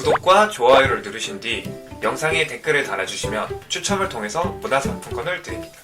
구독과 좋아요를 누르신 뒤 영상에 댓글을 달아주시면 추첨을 통해서 문화상품권을 드립니다.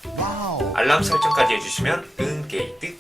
알람 설정까지 해주시면 은게이득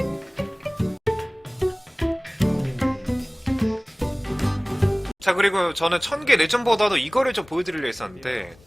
자 그리고 저는 천개 레전보다도 이거를 좀 보여드리려 했었는데.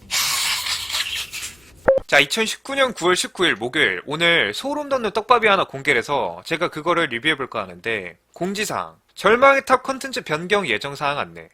자 2019년 9월 19일 목요일 오늘 소름 돋는 떡밥이 하나 공개를 해서 제가 그거를 리뷰해볼까 하는데 공지사항. 절망의 탑 컨텐츠 변경 예정사항 안내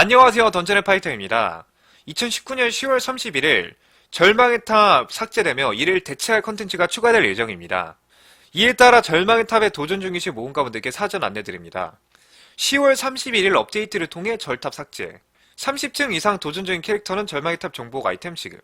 안녕하세요 던전의 파이터입니다. 2019년 10월 31일 절망의 탑 삭제되며 이를 대체할 컨텐츠가 추가될 예정입니다. 이에 따라 절망의 탑에 도전 중이신 모험가분들께 사전 안내드립니다. 10월 31일 업데이트를 통해 절탑 삭제. 30층 이상 도전 중인 캐릭터는 절망의 탑 정복 아이템 지급.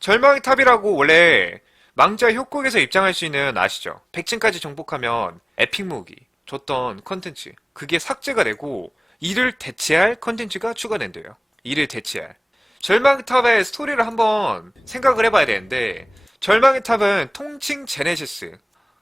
절망의 탑이라고 원래 망자 협곡에서 입장할 수 있는 아시죠? 100층까지 정복하면 에픽 무기 줬던 컨텐츠 그게 삭제가 되고 이를 대체할 컨텐츠가 추가된대요. 이를 대체할. 절망의 탑의 스토리를 한번 생각을 해봐야 되는데 절망의 탑은 통칭 제네시스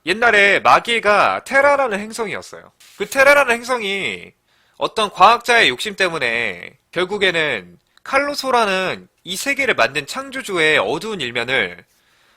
옛날에 마기가 테라라는 행성이었어요. 그 테라라는 행성이 어떤 과학자의 욕심 때문에 결국에는 칼로소라는 이 세계를 만든 창조주의 어두운 일면을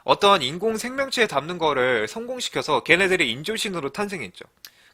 어떤 인공 생명체에 담는 거를 성공시켜서 걔네들이 인조신으로 탄생했죠.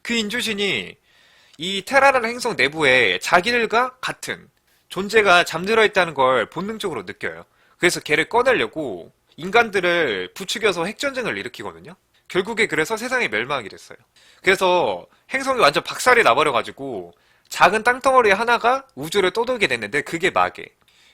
그 인조신이 이 테라라는 행성 내부에 자기들과 같은 존재가 잠들어 있다는 걸 본능적으로 느껴요. 그래서 걔를 꺼내려고 인간들을 부추겨서 핵전쟁을 일으키거든요. 결국에 그래서 세상이 멸망하게 됐어요. 그래서 행성이 완전 박살이 나버려가지고 작은 땅덩어리 하나가 우주를 떠돌게 됐는데 그게 마계.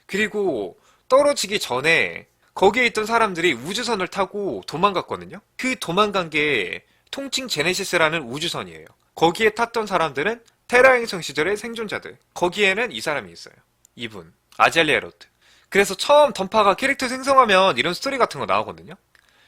그리고 떨어지기 전에 거기에 있던 사람들이 우주선을 타고 도망갔거든요. 그 도망간 게 통칭 제네시스라는 우주선이에요. 거기에 탔던 사람들은 테라 행성 시절의 생존자들. 거기에는 이 사람이 있어요. 이분. 아젤리에로트. 그래서 처음 던파가 캐릭터 생성하면 이런 스토리 같은 거 나오거든요.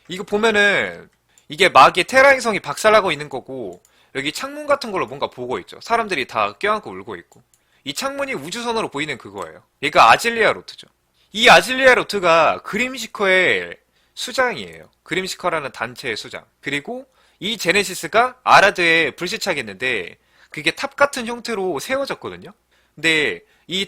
이거 보면은 이게 막이 테라 행성이 박살나고 있는 거고 여기 창문 같은 걸로 뭔가 보고 있죠. 사람들이 다 껴안고 울고 있고. 이 창문이 우주선으로 보이는 그거예요. 얘가 아질리아 로트죠. 이 아질리아 로트가 그림시커의 수장이에요. 그림시커라는 단체의 수장. 그리고 이 제네시스가 아라드에 불시착했는데 그게 탑 같은 형태로 세워졌거든요. 근데 이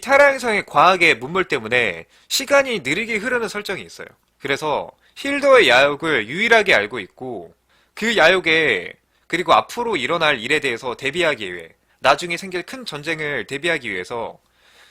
테라 행성의 과학의 문물 때문에 시간이 느리게 흐르는 설정이 있어요. 그래서 힐더의 야욕을 유일하게 알고 있고 그 야욕에 그리고 앞으로 일어날 일에 대해서 대비하기 위해 나중에 생길 큰 전쟁을 대비하기 위해서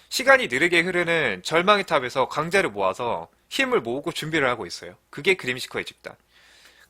시간이 느리게 흐르는 절망의 탑에서 강자를 모아서 힘을 모으고 준비를 하고 있어요. 그게 그림시커의 집단.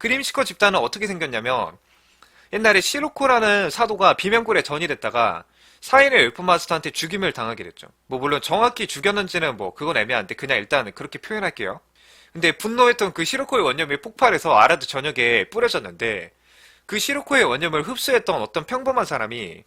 그림시커 집단은 어떻게 생겼냐면 옛날에 시로코라는 사도가 비명굴에 전이됐다가 사인의 엘프마스터한테 죽임을 당하게 됐죠. 뭐 물론 정확히 죽였는지는 뭐 그건 애매한데 그냥 일단 그렇게 표현할게요. 근데 분노했던 그 시로코의 원념이 폭발해서 아라드 전역에 뿌려졌는데 그 시로코의 원념을 흡수했던 어떤 평범한 사람이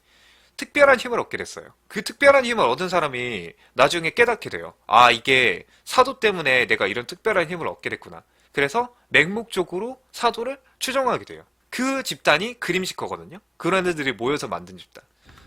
특별한 힘을 얻게 됐어요. 그 특별한 힘을 얻은 사람이 나중에 깨닫게 돼요. 아, 이게 사도 때문에 내가 이런 특별한 힘을 얻게 됐구나. 그래서 맹목적으로 사도를 추종하게 돼요. 그 집단이 그림시커거든요. 그런 애들이 모여서 만든 집단.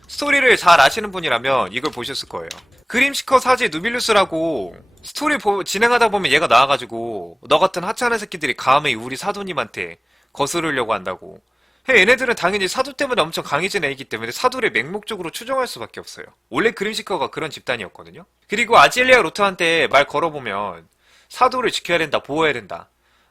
스토리를 잘 아시는 분이라면 이걸 보셨을 거예요. 그림시커 사지 누빌루스라고 스토리 보- 진행하다 보면 얘가 나와가지고 너 같은 하찮은 새끼들이 감히 우리 사도님한테 거스르려고 한다고. 해, 얘네들은 당연히 사도 때문에 엄청 강해진 애이기 때문에 사도를 맹목적으로 추종할 수밖에 없어요. 원래 그림시커가 그런 집단이었거든요. 그리고 아질리아 로트한테 말 걸어보면 사도를 지켜야 된다, 보호해야 된다.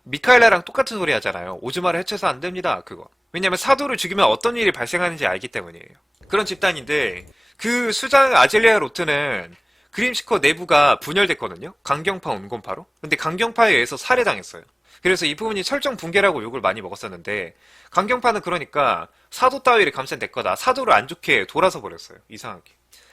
미카엘라랑 똑같은 소리 하잖아요. 오즈마를 해쳐서 안 됩니다, 그거. 왜냐면 사도를 죽이면 어떤 일이 발생하는지 알기 때문이에요. 그런 집단인데, 그 수장 아젤리아 로트는 그림시커 내부가 분열됐거든요? 강경파 온건파로? 근데 강경파에 의해서 살해당했어요. 그래서 이 부분이 설정 붕괴라고 욕을 많이 먹었었는데, 강경파는 그러니까 사도 따위를 감싼 내 거다. 사도를 안 좋게 돌아서 버렸어요. 이상하게.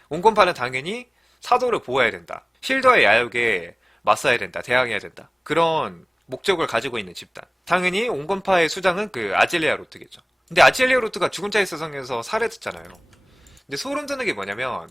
온건파는 당연히 사도를 보호해야 된다. 힐더의 야욕에 맞서야 된다. 대항해야 된다. 그런 목적을 가지고 있는 집단. 당연히 온건파의 수장은 그 아젤리아 로트겠죠. 근데 아젤리아 로트가 죽은 자의 세상에서 살해됐잖아요. 근데 소름 돋는 게 뭐냐면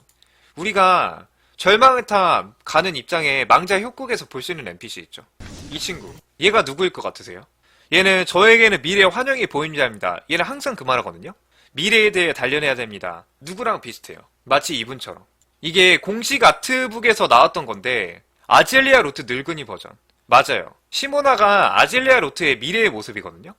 우리가 절망의 탑 가는 입장에 망자 협곡에서 볼 수 있는 NPC 있죠. 이 친구. 얘가 누구일 것 같으세요? 얘는 저에게는 미래 환영이 보입니다입니다. 얘는 항상 그 말하거든요. 미래에 대해 단련해야 됩니다. 누구랑 비슷해요. 마치 이분처럼. 이게 공식 아트북에서 나왔던 건데 아젤리아 로트 늙은이 버전. 맞아요. 시모나가 아젤리아 로트의 미래의 모습이거든요.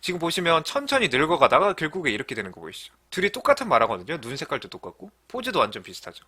지금 보시면 천천히 늙어가다가 결국에 이렇게 되는 거 보이시죠? 둘이 똑같은 말하거든요. 눈 색깔도 똑같고 포즈도 완전 비슷하죠.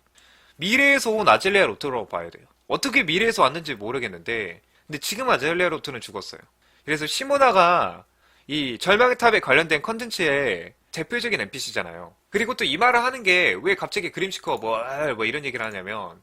미래에서 온 아젤리아 로트라고 봐야 돼요. 어떻게 미래에서 왔는지 모르겠는데, 근데 지금 아젤리아 로트는 죽었어요. 그래서 시모나가 이 절망의 탑에 관련된 컨텐츠의 대표적인 NPC잖아요. 그리고 또 이 말을 하는 게 왜 갑자기 그림시커 뭐, 아, 뭐 이런 얘기를 하냐면,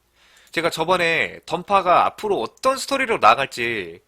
제가 저번에 던파가 앞으로 어떤 스토리로 나갈지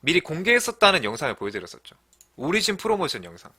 미리 공개했었다는 영상을 보여드렸었죠. 오리진 프로모션 영상.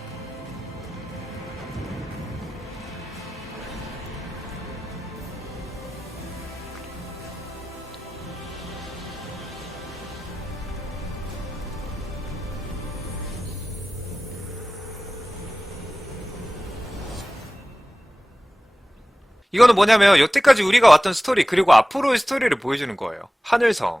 이거는 뭐냐면 여태까지 우리가 왔던 스토리 그리고 앞으로의 스토리를 보여주는 거예요. 하늘성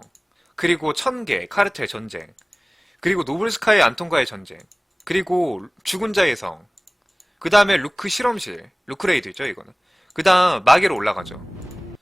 그리고 천개 카르텔 전쟁 그리고 노블스카이 안톤과의 전쟁 그리고 죽은 자의 성 그 다음에 루크 실험실 루크레이드 있죠 이거는. 그 다음 마계로 올라가죠.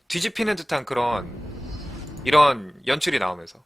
뒤집히는 듯한 그런 이런 연출이 나오면서.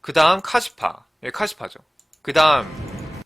그 다음 카시파 예, 카시파죠. 그 다음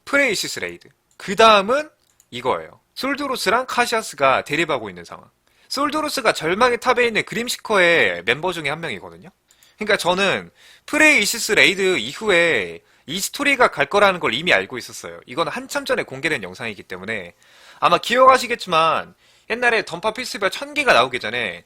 프레이시스 레이드. 그 다음은 이거예요. 솔드로스랑 카시아스가 대립하고 있는 상황 솔도로스가 절망의 탑에 있는 그림시커의 멤버 중에 한 명이거든요. 그러니까 저는 프레이시스 레이드 이후에 이 스토리가 갈 거라는 걸 이미 알고 있었어요. 이건 한참 전에 공개된 영상이기 때문에 아마 기억하시겠지만 옛날에 던파 필스별 천 개가 나오기 전에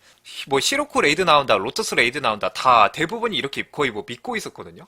뭐 시로코 레이드 나온다, 로터스 레이드 나온다 다 대부분이 이렇게 거의 뭐 믿고 있었거든요.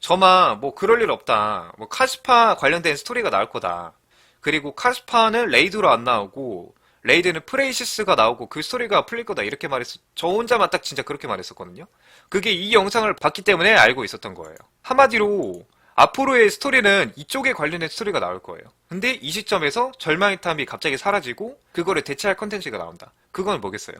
저만 뭐 그럴 일 없다. 뭐 카스파 관련된 스토리가 나올 거다. 그리고 카스파는 레이드로 안 나오고 레이드는 프레이시스가 나오고 그 스토리가 풀릴 거다 이렇게 말했어. 저 혼자만 딱 진짜 그렇게 말했었거든요. 그게 이 영상을 봤기 때문에 알고 있었던 거예요. 한마디로 앞으로의 스토리는 이쪽에 관련된 스토리가 나올 거예요. 근데 이 시점에서 절망의 탐이 갑자기 사라지고 그거를 대체할 컨텐츠가 나온다. 그건 뭐겠어요?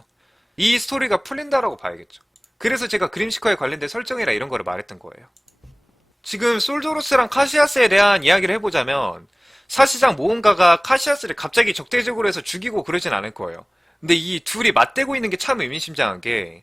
이 스토리가 풀린다라고 봐야겠죠. 그래서 제가 그림시커에 관련된 설정이라 이런 거를 말했던 거예요. 지금 솔조로스랑 카시아스에 대한 이야기를 해보자면 사실상 모험가가 카시아스를 갑자기 적대적으로 해서 죽이고 그러진 않을 거예요. 근데 이 둘이 맞대고 있는 게 참 의미심장한 게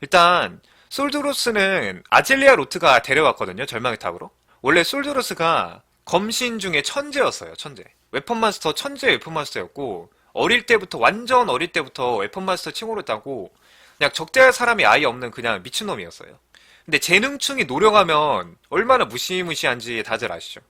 일단 솔드로스는 아젤리아 로트가 데려왔거든요. 절망의 탑으로. 원래 솔드로스가 검신 중에 천재였어요. 천재. 웨펀마스터 천재 웨펀마스터였고 어릴 때부터 완전 어릴 때부터 웨펀마스터 칭호를 따고 그냥 적대할 사람이 아예 없는 그냥 미친놈이었어요. 근데 재능충이 노력하면 얼마나 무시무시한지 다들 아시죠?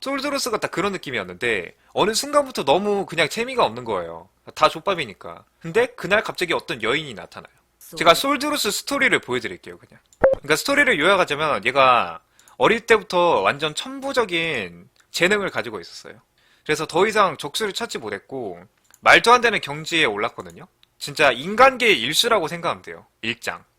솔드로스가 딱 그런 느낌이었는데 어느 순간부터 너무 그냥 재미가 없는 거예요. 다 족밥이니까. 근데 그날 갑자기 어떤 여인이 나타나요. 제가 솔드로스 스토리를 보여드릴게요, 그냥. 그러니까 스토리를 요약하자면 얘가 어릴 때부터 완전 천부적인 재능을 가지고 있었어요. 그래서 더 이상 적수를 찾지 못했고 말도 안 되는 경지에 올랐거든요. 진짜 인간계의 일수라고 생각하면 돼요. 일장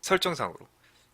설정상으로.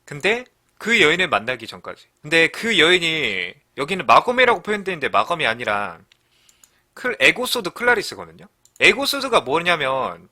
근데 그 여인을 만나기 전까지. 근데 그 여인이 여기는 마검이라고 표현되는데 마검이 아니라 클 에고소드 클라리스거든요. 에고소드가 뭐냐면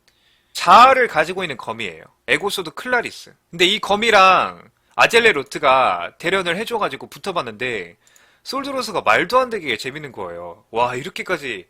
자아를 가지고 있는 검이에요. 에고소드 클라리스. 근데 이 검이랑 아젤레 로트가 대련을 해줘가지고 붙어봤는데 솔드로스가 말도 안 되게 재밌는 거예요. 와 이렇게까지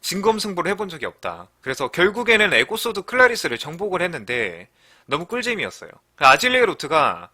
진검승부를 해본 적이 없다. 그래서 결국에는 에고소드 클라리스를 정복을 했는데 너무 꿀잼이었어요. 아질레 로트가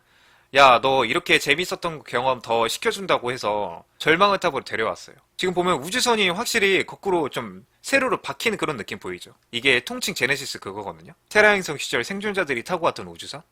야, 너 이렇게 재밌었던 경험 더 시켜준다고 해서 절망의 탑으로 데려왔어요. 지금 보면 우주선이 확실히 거꾸로 좀 세로로 박히는 그런 느낌 보이죠? 이게 통칭 제네시스 그거거든요? 테라 행성 시절 생존자들이 타고 왔던 우주선?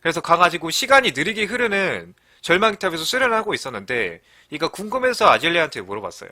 그래서 가가지고 시간이 느리게 흐르는 절망의 탑에서 수련을 하고 있었는데, 이거 궁금해서 아젤리한테 물어봤어요.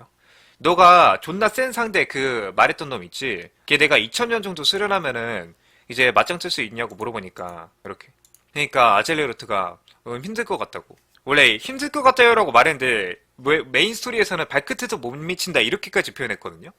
너가 존나 센 상대 그 말했던 놈 있지? 걔 내가 2000년 정도 수련하면은 이제 맞짱 뜰 수 있냐고 물어보니까, 이렇게. 그러니까 아젤레로트가 음, 힘들 것 같다고. 원래 힘들 것 같아요라고 말했는데 뭐, 메인 스토리에서는 발끝에도 못 미친다 이렇게까지 표현했거든요.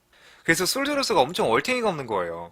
그래서 솔저로스가 엄청 얼탱이가 없는 거예요.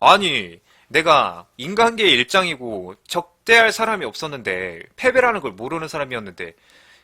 아니 내가 인간계의 일장이고 적대할 사람이 없었는데 패배라는 걸 모르는 사람이었는데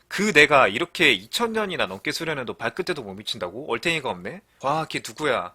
그 내가 이렇게 2000년이나 넘게 수련해도 발끝에도 못 미친다고? 얼탱이가 없네? 와, 걔 누구야?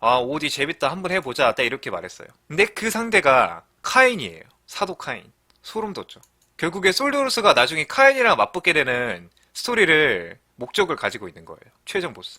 아, 오디 재밌다. 한번 해보자. 딱 이렇게 말했어요. 근데 그 상대가 카인이에요. 사도 카인. 소름 돋죠. 결국에 솔도로스가 나중에 카인이랑 맞붙게 되는 스토리를 목적을 가지고 있는 거예요. 최종 보스.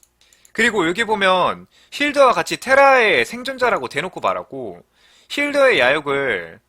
그리고 여기 보면 힐더와 같이 테라의 생존자라고 대놓고 말하고 힐더의 야욕을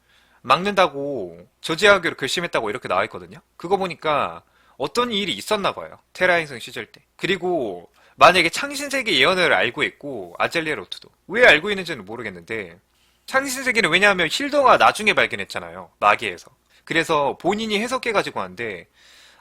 막는다고 저지하기로 결심했다고 이렇게 나와 있거든요. 그거 보니까 어떤 일이 있었나 봐요. 테라 행성 시절 때. 그리고 만약에 창신세계 예언을 알고 있고 아젤리아 로트도 왜 알고 있는지는 모르겠는데 창신세계는 왜냐하면 힐더가 나중에 발견했잖아요. 마계에서. 그래서 본인이 해석해가지고 한데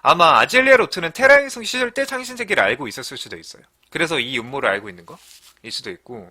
아마 아젤리아 로트는 테라 행성 시절 때 창신세계를 알고 있었을 수도 있어요. 그래서 이 음모를 알고 있는 거일 수도 있고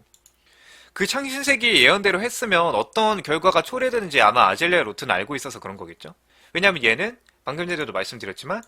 그 창신세계 예언대로 했으면 어떤 결과가 초래되는지 아마 아젤리아 로트는 알고 있어서 그런 거겠죠. 왜냐하면 얘는 방금 전에도 말씀드렸지만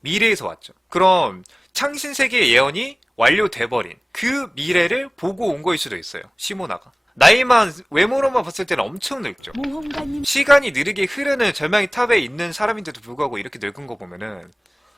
미래에서 왔죠. 그럼 창신세계의 예언이 완료돼버린 그 미래를 보고 온 거일 수도 있어요. 시모나가. 나이만 외모로만 봤을 때는 엄청 늙죠. 모험가님 시간이 느리게 흐르는 절망의 탑에 있는 사람인데도 불구하고 이렇게 늙은 거 보면은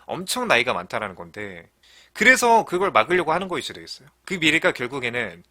엄청 나이가 많다라는 건데 그래서 그걸 막으려고 하는 거일 수도 있어요. 그 미래가 결국에는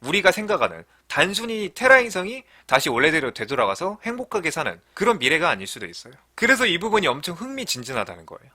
우리가 생각하는 단순히 테라 행성이 다시 원래대로 되돌아가서 행복하게 사는 그런 미래가 아닐 수도 있어요. 그래서 이 부분이 엄청 흥미진진하다는 거예요.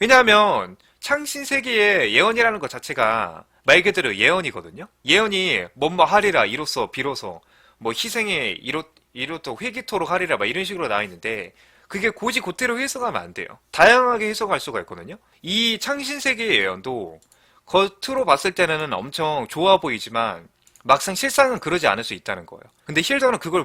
왜냐하면 창신 세계의 예언이라는 것 자체가 말 그대로 예언이거든요. 예언이 뭐뭐 하리라 이로써 비로소 뭐 희생의 이로 이로또 회기토록 하리라 막 이런 식으로 나와 있는데 그게 고지 고태로 해석하면 안 돼요. 다양하게 해석할 수가 있거든요. 이 창신 세계의 예언도 겉으로 봤을 때는 엄청 좋아 보이지만 막상 실상은 그러지 않을 수 있다는 거예요. 근데 힐더는 그걸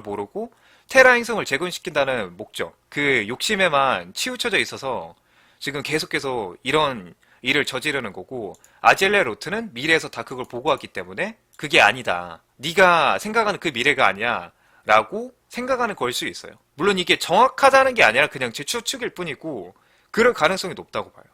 모르고 테라 행성을 재건시킨다는 목적, 그 욕심에만 치우쳐져 있어서 지금 계속해서 이런 일을 저지르는 거고 아젤레 로트는 미래에서 다 그걸 보고 왔기 때문에 그게 아니다. 네가 생각하는 그 미래가 아니야. 라고 생각하는 거일 수 있어요. 물론 이게 정확하다는 게 아니라 그냥 제 추측일 뿐이고 그럴 가능성이 높다고 봐요.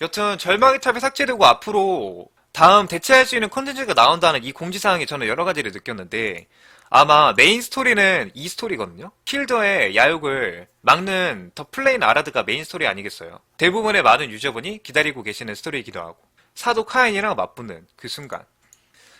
여튼 절망의 탑이 삭제되고 앞으로 다음 대체할 수 있는 콘텐츠가 나온다는 이 공지사항에 저는 여러 가지를 느꼈는데 아마 메인 스토리는 이 스토리거든요. 킬더의 야욕을 막는 더 플레인 아라드가 메인 스토리 아니겠어요. 대부분의 많은 유저분이 기다리고 계시는 스토리이기도 하고 사도 카인이랑 맞붙는 그 순간.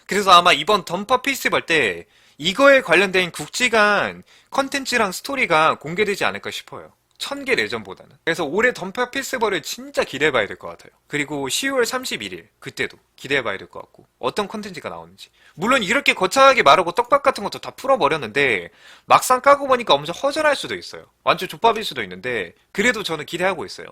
그래서 아마 이번 던파 페스티벌 때 이거에 관련된 굵직한 컨텐츠랑 스토리가 공개되지 않을까 싶어요. 천 개 내전보다는. 그래서 올해 던파 페스티벌을 진짜 기대해봐야 될 것 같아요. 그리고 10월 31일 그때도 기대해봐야 될 것 같고 어떤 컨텐츠가 나오는지. 물론 이렇게 거창하게 말하고 떡밥 같은 것도 다 풀어버렸는데 막상 까고 보니까 엄청 허전할 수도 있어요. 완전 족밥일 수도 있는데 그래도 저는 기대하고 있어요.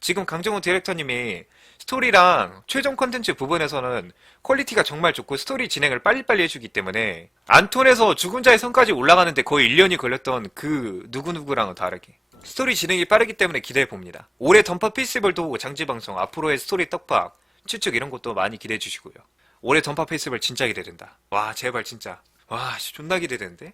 지금 강정호 디렉터님이 스토리랑 최종 컨텐츠 부분에서는 퀄리티가 정말 좋고 스토리 진행을 빨리빨리 해주기 때문에 안톤에서 죽은 자의 성까지 올라가는데 거의 1년이 걸렸던 그 누구누구랑은 다르게 스토리 진행이 빠르기 때문에 기대해 봅니다. 올해 던파 페스티벌도 장지 방송, 앞으로의 스토리 떡밥, 추측 이런 것도 많이 기대해 주시고요. 올해 던파 페스티벌 진짜 기대된다. 와 제발 진짜. 와 씨, 존나 기대되는데?